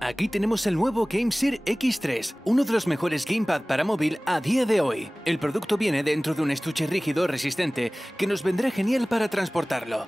Aquí tenemos el nuevo GameSir X3, uno de los mejores gamepad para móvil a día de hoy. El producto viene dentro de un estuche rígido resistente que nos vendrá genial para transportarlo.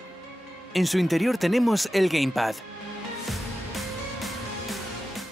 En su interior tenemos el gamepad,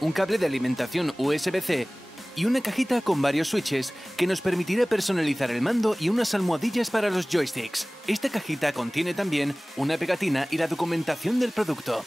un cable de alimentación USB-C y una cajita con varios switches que nos permitirá personalizar el mando y unas almohadillas para los joysticks. Esta cajita contiene también una pegatina y la documentación del producto.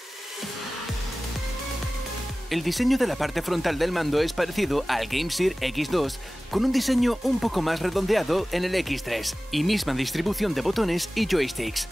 El diseño de la parte frontal del mando es parecido al GameSir X2, con un diseño un poco más redondeado en el X3 y misma distribución de botones y joysticks.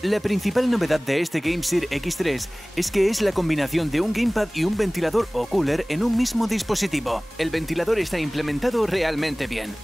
La principal novedad de este GameSir X3 es que es la combinación de un gamepad y un ventilador o cooler en un mismo dispositivo. El ventilador está implementado realmente bien.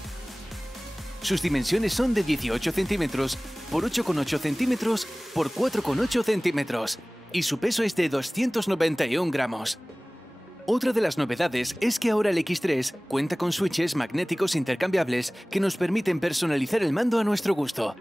Sus dimensiones son de 18 centímetros por 8,8 centímetros por 4,8 centímetros y su peso es de 291 gramos. Otra de las novedades es que ahora el X3 cuenta con switches magnéticos intercambiables que nos permiten personalizar el mando a nuestro gusto.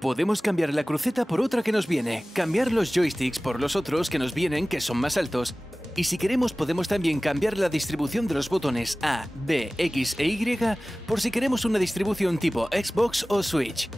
Podemos cambiar la cruceta por otra que nos viene, cambiar los joysticks por los otros que nos vienen que son más altos, y si queremos podemos también cambiar la distribución de los botones A, B, X e Y por si queremos una distribución tipo Xbox o Switch.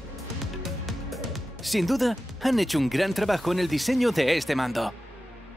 Sin duda, han hecho un gran trabajo en el diseño de este mando.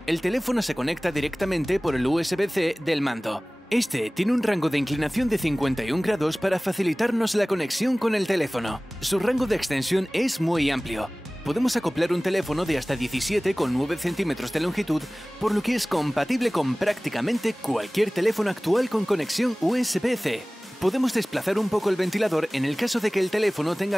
El teléfono se conecta directamente por el USB-C del mando. Este tiene un rango de inclinación de 51 grados para facilitarnos la conexión con el teléfono. Su rango de extensión es muy amplio. Podemos acoplar un teléfono de hasta 17,9 centímetros de longitud, por lo que es compatible con prácticamente cualquier teléfono actual con conexión USB-C podemos desplazar un poco el ventilador en el caso de que el teléfono tenga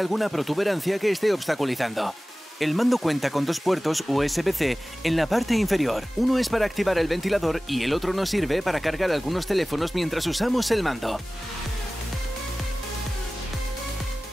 alguna protuberancia que esté obstaculizando. El mando cuenta con dos puertos USB-C en la parte inferior. Uno es para activar el ventilador y el otro nos sirve para cargar algunos teléfonos mientras usamos el mando.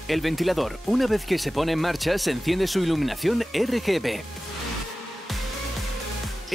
El ventilador, una vez que se pone en marcha, se enciende su iluminación RGB.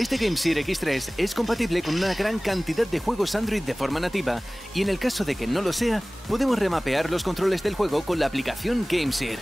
Este GameSir X3 es compatible con una gran cantidad de juegos Android de forma nativa y en el caso de que no lo sea, podemos remapear los controles del juego con la aplicación GameSir.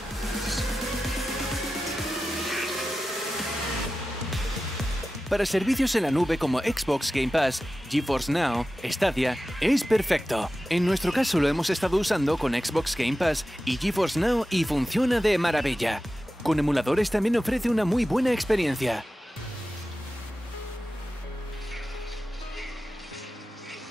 Para servicios en la nube como Xbox Game Pass, GeForce Now, Stadia, es perfecto. En nuestro caso lo hemos estado usando con Xbox Game Pass y GeForce Now y funciona de maravilla. Con emuladores también ofrece una muy buena experiencia.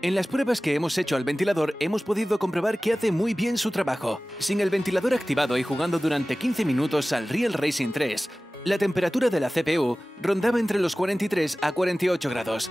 En las pruebas que hemos hecho al ventilador hemos podido comprobar que hace muy bien su trabajo. Sin el ventilador activado y jugando durante 15 minutos al Real Racing 3, la temperatura de la CPU rondaba entre los 43 a 48 grados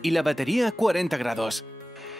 y la batería 40 grados.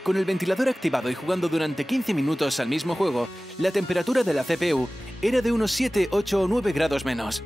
Con el ventilador activado y jugando durante 15 minutos al mismo juego, la temperatura de la CPU era de unos 7, 8 o 9 grados menos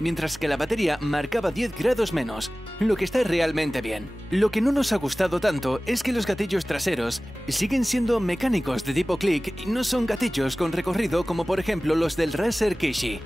mientras que la batería marcaba 10 grados menos, lo que está realmente bien. Lo que no nos ha gustado tanto es que los gatillos traseros siguen siendo mecánicos de tipo click y no son gatillos con recorrido como por ejemplo los del Razer Kishi.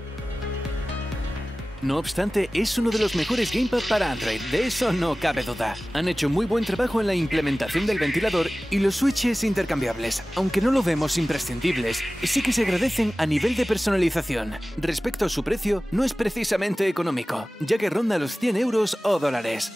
No obstante, es uno de los mejores gamepad para Android, de eso no cabe duda. Han hecho muy buen trabajo en la implementación del ventilador y los switches intercambiables, aunque no lo vemos imprescindibles, sí que se agradecen a nivel de personalización. Respecto a su precio, no es precisamente económico, ya que ronda los 100 euros o dólares.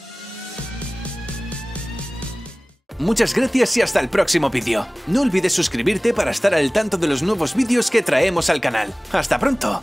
Muchas gracias y hasta el próximo vídeo. No olvides suscribirte para estar al tanto de los nuevos vídeos que traemos al canal. ¡Hasta pronto!